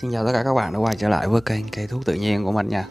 Xin chào tất cả các bạn đã quay trở lại với kênh cây thuốc tự nhiên của mình nha.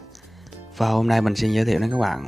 Và hôm nay mình xin giới thiệu đến các bạn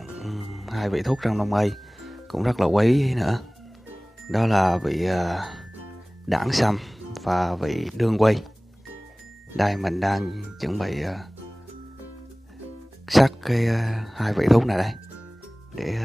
hai vị thuốc trong đông y cũng rất là quý nữa. Đó là vị ờ, đảng sâm và vị đương quy. Đây, mình đang chuẩn bị ờ, sắc cái ờ, hai vị thuốc này đây Để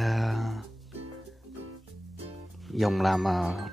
dùng làm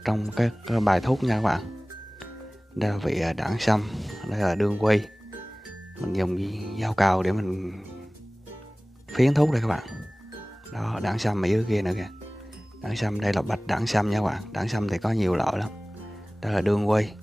trong các bài thuốc nha các bạn. Đây là vị đảng sâm đây là đương quay. Mình dùng dao cào để mình phiến thuốc đây các bạn. Đó đảng sâm ở dưới kia nữa kìa. Đảng sâm đây là bạch đảng sâm nha các bạn. Đảng sâm thì có nhiều loại lắm. Đây là đương quay.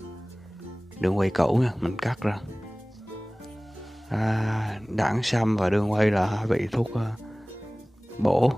Đương quay cũ nha mình cắt ra. À, đảng sâm và đương quay là hai vị thuốc uh, bổ.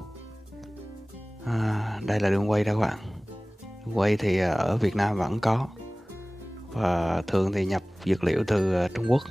À, đây là đương quay đó các bạn. Đương thì ờ, ở Việt Nam vẫn có và thường thì nhập dược liệu từ ờ, Trung Quốc.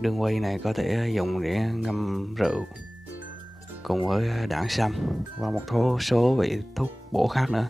Đường quay này có thể dùng để ngâm rượu cùng với đảng sâm và một số số vị thuốc bổ khác nữa.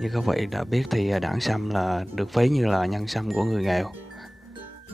Như các vị đã biết thì ờ, đảng sâm là được ví như là nhân sâm của người nghèo.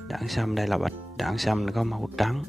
Đảng sâm đây là bạch, đảng sâm có màu trắng.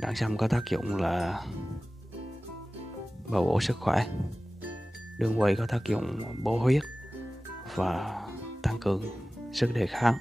Đảng sâm có tác dụng là bổ bổ sức khỏe. Đường quay có tác dụng bổ huyết và tăng cường sức đề kháng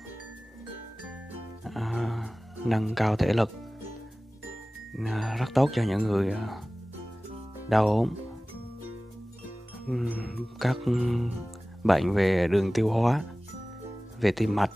à, nâng cao thể lực à, rất tốt cho những người à, đau ốm. Các bệnh về đường tiêu hóa về tim mạch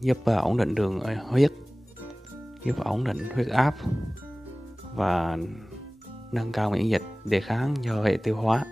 giúp ổn định đường à, huyết giúp ổn định huyết áp và nâng cao miễn dịch đề kháng do hệ tiêu hóa.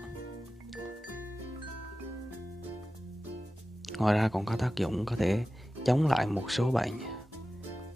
Ngoài ra còn có tác dụng có thể chống lại một số bệnh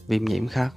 viêm nhiễm khác.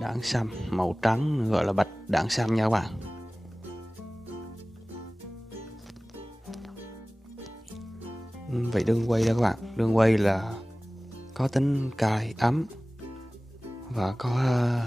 Đảng sâm màu trắng gọi là bạch đảng sâm nha các bạn. Vậy đương quay đó các bạn. Đương quay là có tính cay, ấm và có ờ,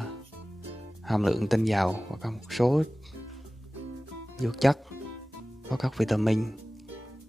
hàm lượng tinh dầu và có một số dược chất có các vitamin.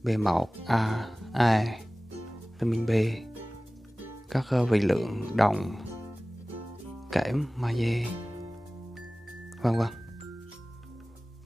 B1, A, A, vitamin B, các ờ, vị lượng đồng, kẽm, magie, vân vân.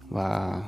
Và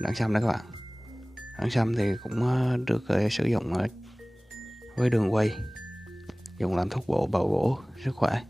đảng sâm đó các bạn. Đảng sâm thì cũng ờ, được ờ, sử dụng với đường quay, dùng làm thuốc bổ bổ bổ sức khỏe.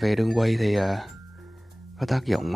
Về đường quay thì có tác dụng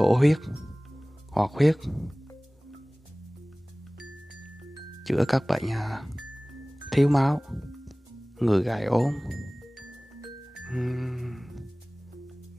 bổ huyết hoạt huyết. Chữa các bệnh à, thiếu máu người gầy ốm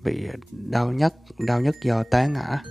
bị đau nhất đau nhất do té ngã.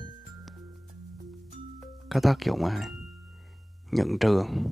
Có tác dụng à, nhận trường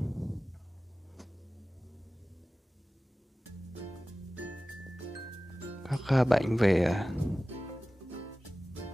các à, bệnh về à,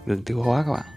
đường tiêu hóa các bạn.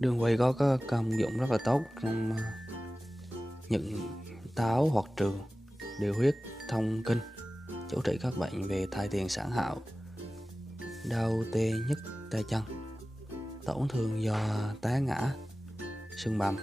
Đường quay có, có công dụng rất là tốt trong à, những táo hoặc trường điều huyết thông kinh chữa trị các bệnh về thai tiền sản hạo đau tê nhức tay chân tổn thương do té ngã sưng bầm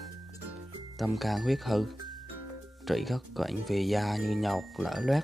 tâm can huyết hư trị các bệnh về da như nhọt lở loét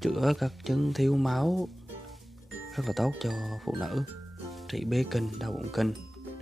chữa các chứng thiếu máu rất là tốt cho phụ nữ trị bế kinh đau bụng kinh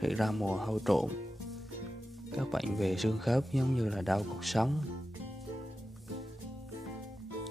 xảy ra mùa hôi trộn. Các bệnh về xương khớp giống như là đau cột sống.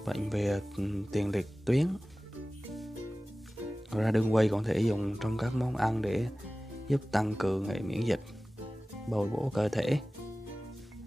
Bệnh về tiền liệt tuyến. Ngoài ra đương quay còn thể dùng trong các món ăn để giúp tăng cường hệ miễn dịch, bồi bổ cơ thể,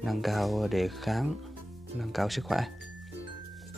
nâng cao đề kháng, nâng cao sức khỏe.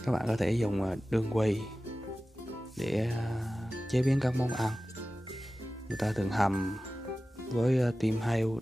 Các bạn có thể dùng à, đường đương quay để à, chế biến các món ăn. Người ta thường hầm với ờ, tim heo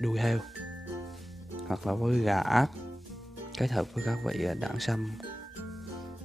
đuôi heo hoặc là với gà ác kết hợp với các vị uh, đảng sâm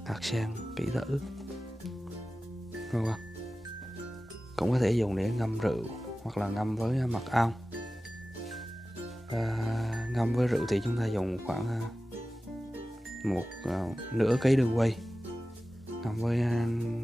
hạt sen kỹ tử vân vân. Cũng có thể dùng để ngâm rượu hoặc là ngâm với ờ, mật ong. À, ngâm với rượu thì chúng ta dùng khoảng ờ, một nửa ký đường quay. Ngâm với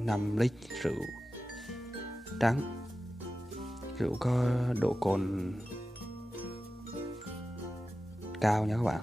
5 lít rượu trắng rượu có độ cồn cao nha các bạn.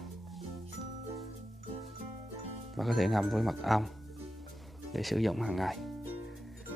Và có thể ngâm với mật ong để sử dụng hàng ngày.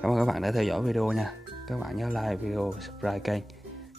Cảm ơn các bạn đã theo dõi video nha. Các bạn nhớ like video, subscribe kênh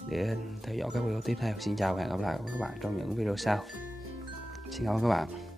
để theo dõi các video tiếp theo. Xin chào và hẹn gặp lại các bạn trong những video sau. Xin cảm ơn các bạn.